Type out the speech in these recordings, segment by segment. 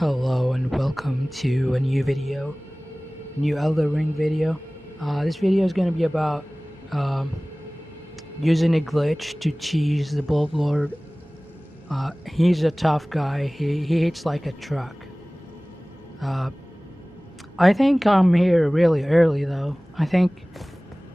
Hello and welcome to a new video, new Elden Ring video. Uh, this video is going to be about um, using a glitch to cheese the Blood Lord. Uh, he's a tough guy. He he hits like a truck. Uh, I think I'm here really early though. I think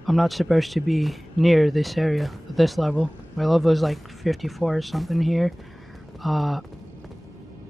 I'm not supposed to be near this area, this level. My level is like 54 or something here.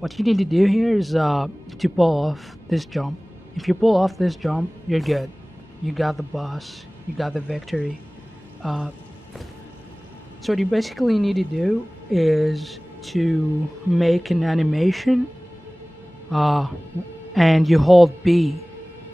What you need to do here is uh, to pull off this jump. If you pull off this jump, you're good. You got the boss. You got the victory. Uh, so what you basically need to do is to make an animation uh, and you hold B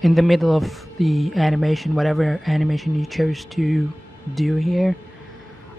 in the middle of the animation, whatever animation you chose to do here,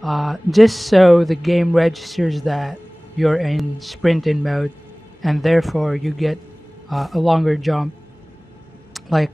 uh, just so the game registers that you're in sprinting mode and therefore you get uh, a longer jump. Like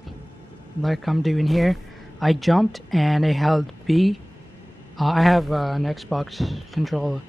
like I'm doing here I jumped and I held B. Uh, I have uh, an Xbox controller.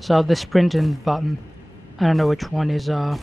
So the sprinting button I don't know which one is uh,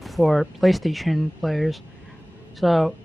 for PlayStation players. So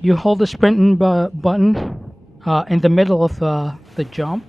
you hold the sprinting bu button uh, in the middle of uh, the jump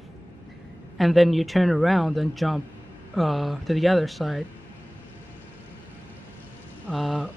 and then you turn around and jump uh, to the other side uh,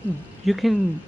you can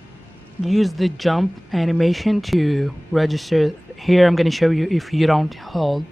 use the jump animation to register. Here I'm going to show you if you don't hold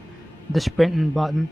the sprinting button.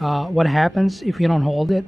Uh, what happens if you don't hold it?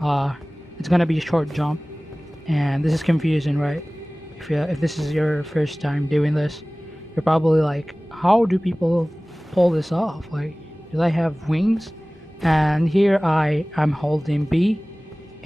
Uh, it's gonna be a short jump. And this is confusing right? If, you, if this is your first time doing this you're probably like how do people pull this off? Like do they have wings? And here I am holding B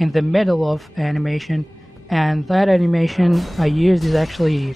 in the middle of animation and that animation I used is actually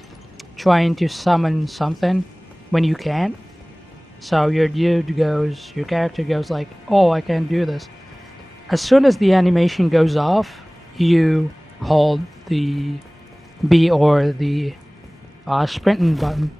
trying to summon something when you can. So your dude goes your character goes like oh I can't do this. As soon as the animation goes off you hold the B or the uh, sprinting button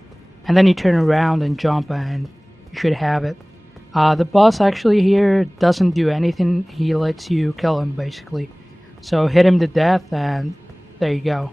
and then you turn around and jump and you should have it uh, the boss actually here doesn't do anything he lets you kill him basically so hit him to death and there you go.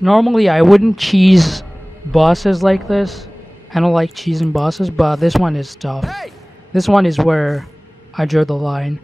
Normally I wouldn't cheese bosses like this. I don't like cheesing bosses, but this one is tough. Hey! This one is where I drew the line.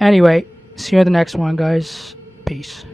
Anyway, see you in the next one, guys. Peace.